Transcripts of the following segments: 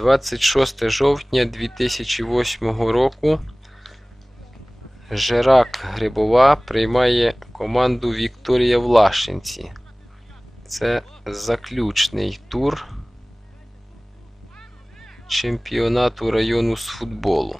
26 жовтня 2008 року Жирак Грибова приймає команду Вікторія в Це заключний тур чемпіонату району з футболу.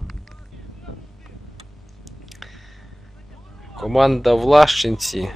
Команда в Лащинці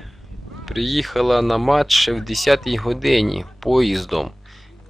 приїхала на матч в 10-й годині поїздом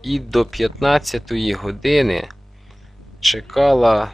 і до 15-ї години чекала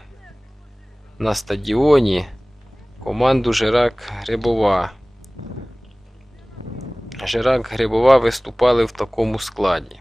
на стадіоні команду Жирак Грибова. Жирак Грибова виступали в такому складі.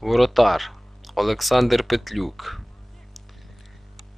Воротар Олександр Петлюк.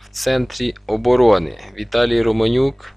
В центрі оборони Віталій Романюк,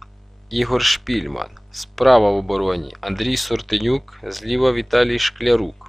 Ігор Шпільман. Справа в обороні Андрій Сортенюк, зліва Віталій Шклярук.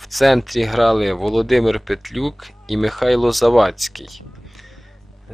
В центрі грали Володимир Петлюк і Михайло Завадський.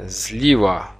Зліва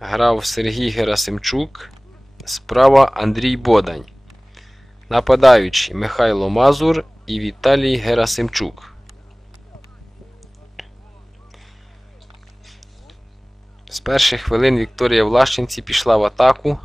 грав Сергій Герасимчук, справа Андрій Бодань. Нападаючі Михайло Мазур і Віталій Герасимчук. З перших хвилин Вікторія в Лащинці пішла в атаку.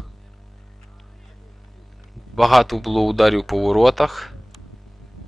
Багато було ударів по воротах.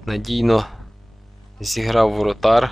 Надійно зіграв воротар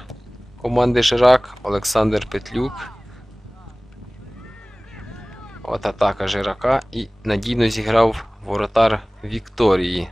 команди Жирак Олександр Петлюк. От атака Жирака і надійно зіграв воротар Вікторії.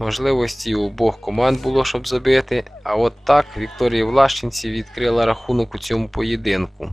Можливості у обох команд було, щоб забити. А от так Вікторія Влащенці відкрила рахунок у цьому поєдинку.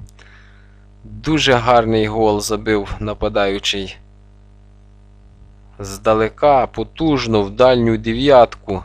Дуже гарний гол забив нападаючий. Здалека, потужно в дальню дев'ятку.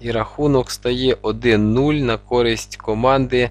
І рахунок стає 1-0 на користь команди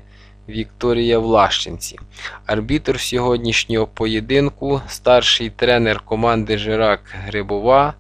Вікторія Влащенці. Арбітр сьогоднішнього поєдинку старший тренер команди Жирак Грибова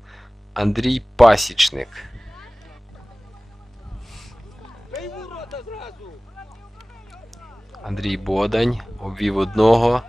Андрій Пасічник. Андрій Бодань обвів одного.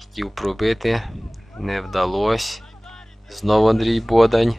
Хотів пробити. Не вдалося. Знову Андрій Бодань.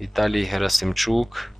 Віталій Герасимчук.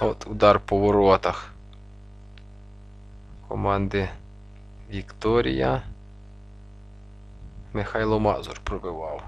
От удар по воротах. Команди Вікторія. Михайло Мазур пробивав.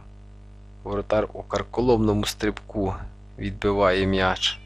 Воротар у карколомному стрибку відбиває м'яч.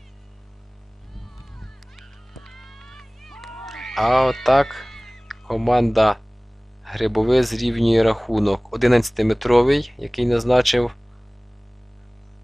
А отак команда Грибове зрівнює рахунок 11-метровий, який назначив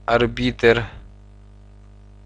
арбітер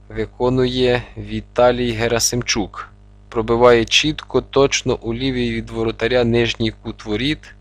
виконує Віталій Герасимчук. Пробиває чітко, точно у лівій від воротаря нижній кут воріт.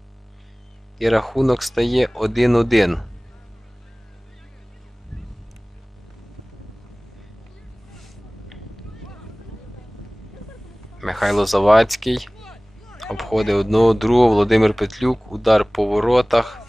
І рахунок стає 1-1. Михайло Завадський. Обходить одного, другого. Володимир Петлюк. Удар по воротах.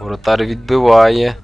Воротар відбиває.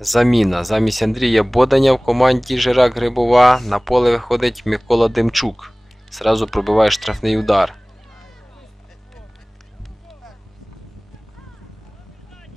Заміна. Замість Андрія Боданя в команді Жирак Грибова на поле виходить Микола Демчук. Зразу пробиває штрафний удар.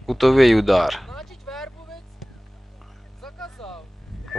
Кутовий удар.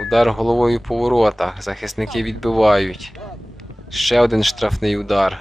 Удар головою по воротах. Захисники відбивають. Ще один штрафний удар.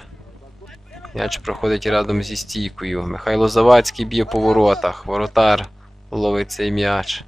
М'яч проходить разом зі стійкою. Михайло Завадський б'є по воротах. Воротар ловить цей м'яч.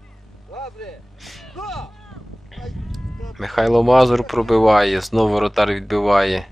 Добре. Го! Михайло Мазур пробиває, знову воротар відбиває.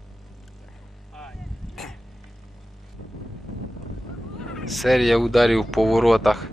Серія ударів по воротах.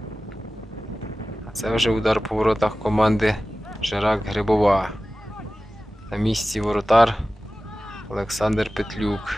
Це вже удар по воротах команди Жирак Грибова. На місці воротар Олександр Петлюк.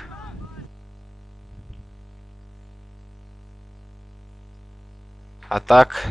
А так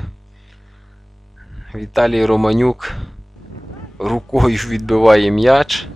Віталій Романюк рукою відбиває м'яч.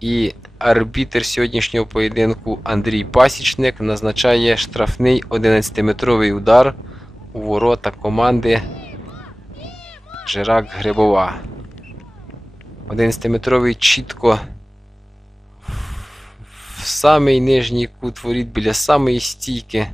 І арбітер сьогоднішнього поєдинку Андрій Пасічник назначає штрафний 11-метровий удар у ворота команди Жирак Грибова. 11-метровий чітко в самий нижній кут воріт біля самої стійки.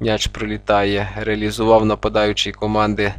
М'яч пролітає. Реалізував нападаючий команди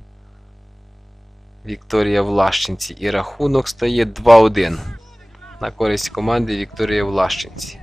Вікторія Влащенці. І рахунок стає 2-1 на користь команди Вікторія Влащенці.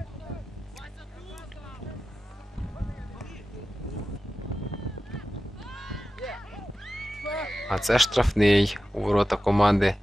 А це штрафний у ворота команди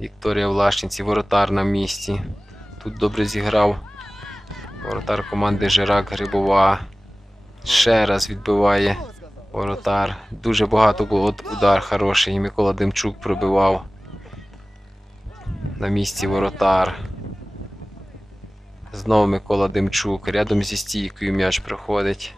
Вікторія Влащенці. Воротар на місці. Тут добре зіграв воротар команди Жирак Грибова. Ще раз відбиває воротар. Дуже багато було удар хороший. Микола Демчук пробивав. На місці воротар. Знову Микола Демчук. Рядом зі стійкою м'яч проходить.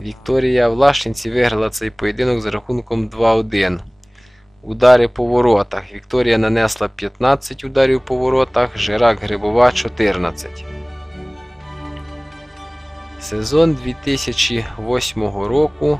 Вікторія Влашинці виграла цей поєдинок за рахунком 2-1. Удари по воротах. Вікторія нанесла 15 ударів по воротах, Жирак Грибова 14. Сезон 2008 року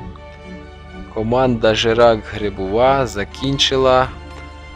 команда Жирак Грибова закінчила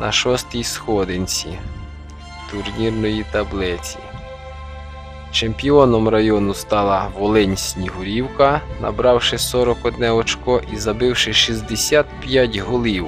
на шостій сходинці турнірної таблиці. Чемпіоном району стала Волинь Снігурівка, набравши 41 очко і забивши 65 голів,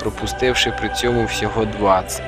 пропустивши при цьому всього 20.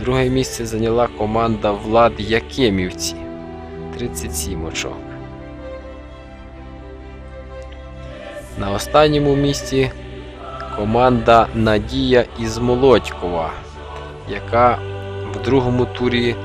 Друге місце зайняла команда Влад Якимівці 37 очок. На останньому місці команда Надія із Молодькова, яка в другому турі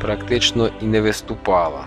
практично і не виступала.